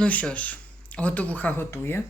Ну що ж, готовуха готує,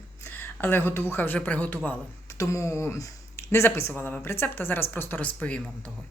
але готовуха вже приготувала. Тому не записувала вам рецепт, а зараз просто розповім вам того.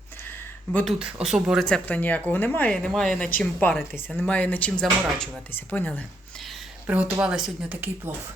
Бо тут особого рецепта ніякого немає, немає над чим паритися, немає над чим заморачуватися. Поняли? Приготувала сьогодні такий плов.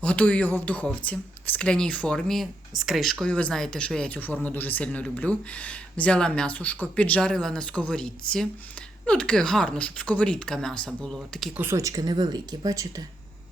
Готую його в духовці в скляній формі з кришкою. Ви знаєте, що я цю форму дуже сильно люблю. Взяла м'ясушко, піджарила на сковорідці. Ну, таке гарно, щоб сковорідка м'яса було. Такі кусочки невеликі, бачите?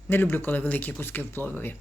Не люблю, коли великі куски в плові.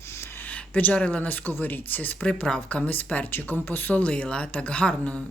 Піджарила на сковорідці з приправками, з перчиком, посолила, так гарно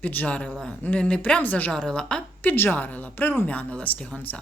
піджарила. Не, не прям зажарила, а піджарила, прирумянила слігонця.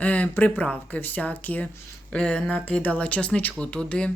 Е, приправки всякі, е, накидала часничку туди,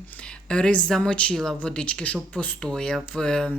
рис замочила в водички, щоб постояв. е,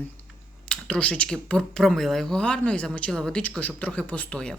Трошечки промила його гарно і замочила водичкою, щоб трохи постояв.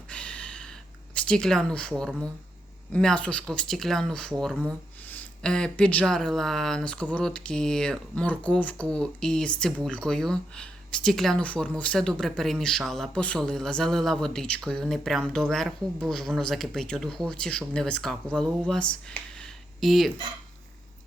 В стікляну форму, м'ясушко в стікляну форму. Е, Піджарила на сковородці морковку із цибулькою в стікляну форму, все добре перемішала, посолила, залила водичкою, не прям доверху, бо ж воно закипить у духовці, щоб не вискакувало у вас. І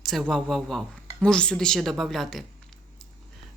це вау-вау-вау. Можу сюди ще додати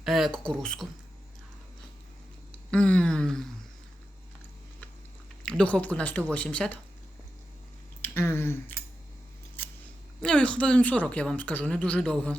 е, кукурузку. М. Духовку на 180. М. Ну, і хвилин 40, я вам скажу, не дуже довго.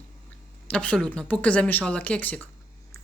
Абсолютно. Поки замішала кексик,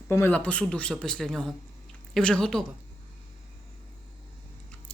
помила посуду все після нього. І вже готово.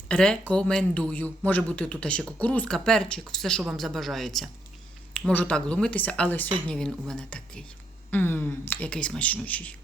Рекомендую. Може бути тут ще кукурузка, перчик, все, що вам забажається. Можу так глумитися, але сьогодні він у мене такий. м який смачнючий.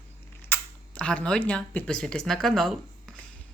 Гарного дня! Підписуйтесь на канал.